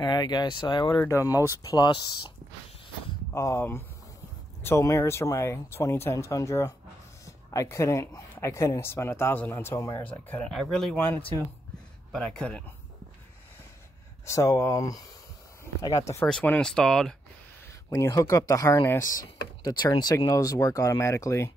Alright guys, so I ordered the Mostplus um, tow mirrors for my 2010 Tundra. I couldn't I couldn't spend a thousand on tow mirrors. I couldn't. I really wanted to, but I couldn't. So um I got the first one installed. When you hook up the harness, the turn signals work automatically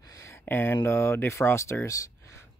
and uh, defrosters.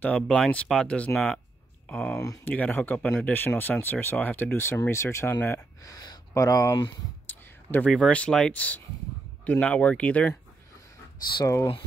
The blind spot does not um, you got to hook up an additional sensor so i have to do some research on that. But um the reverse lights do not work either. So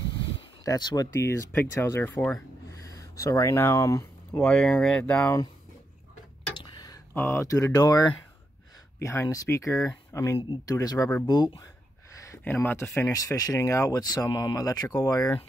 that's what these pigtails are for. So right now i'm wiring it down uh through the door behind the speaker i mean through this rubber boot and i'm about to finish fishing out with some um, electrical wire.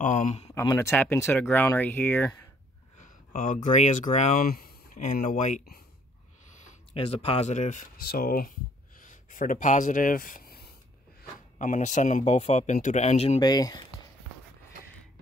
Um i'm gonna tap into the ground right here uh, gray is ground and the white is the positive. So for the positive I'm gonna send them both up into the engine bay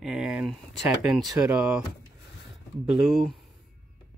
and tap into the blue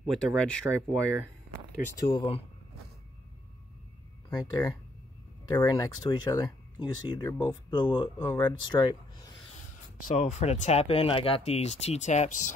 with the red stripe wire. There's two of them right there. They're right next to each other. You see they're both blue a red stripe. So for the tap in I got these T-taps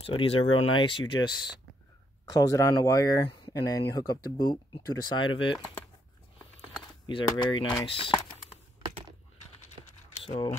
so these are real nice. You just close it on the wire and then you hook up the boot to the side of it. These are very nice. So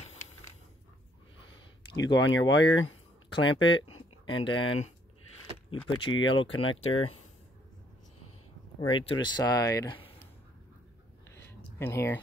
you go on your wire, clamp it, and then you put your yellow connector right through the side in here.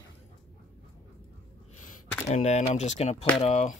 And then I'm just gonna put a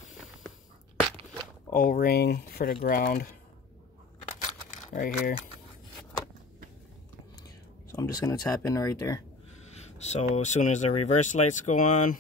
O-ring for the ground right here. So I'm just gonna tap in right there. So as soon as the reverse lights go on,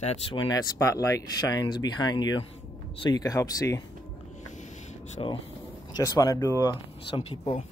that's when that spotlight shines behind you so you can help see. So just wanna do, uh, some people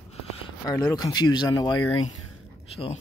are a little confused on the wiring. So